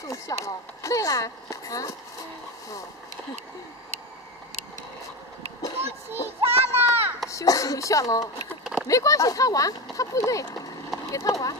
这么小了，累啦啊？哦。休息一下啦。休息一下了，没关系，他玩，他不累，给他玩。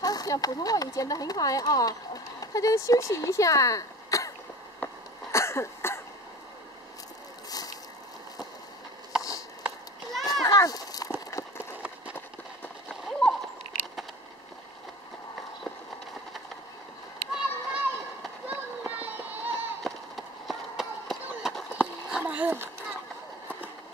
他讲普通话也讲得很好呀啊，他就休息一下。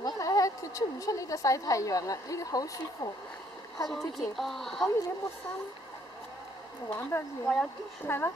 我睇下佢出唔出呢個曬太陽啦？呢個好舒服，睇你之前可以你冇衫，玩得嘢，係咯，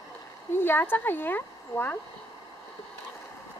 熱啊真係熱，玩。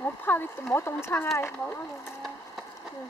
我怕你摸凍親啊！摸啊！嗯。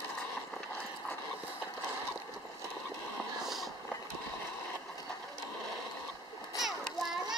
玩啊！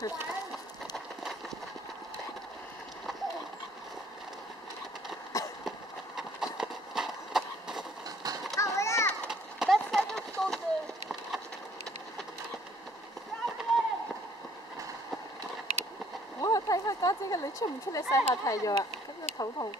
玩。睇下家姐嘅你出唔出嚟晒下太陽啊？咁就頭痛。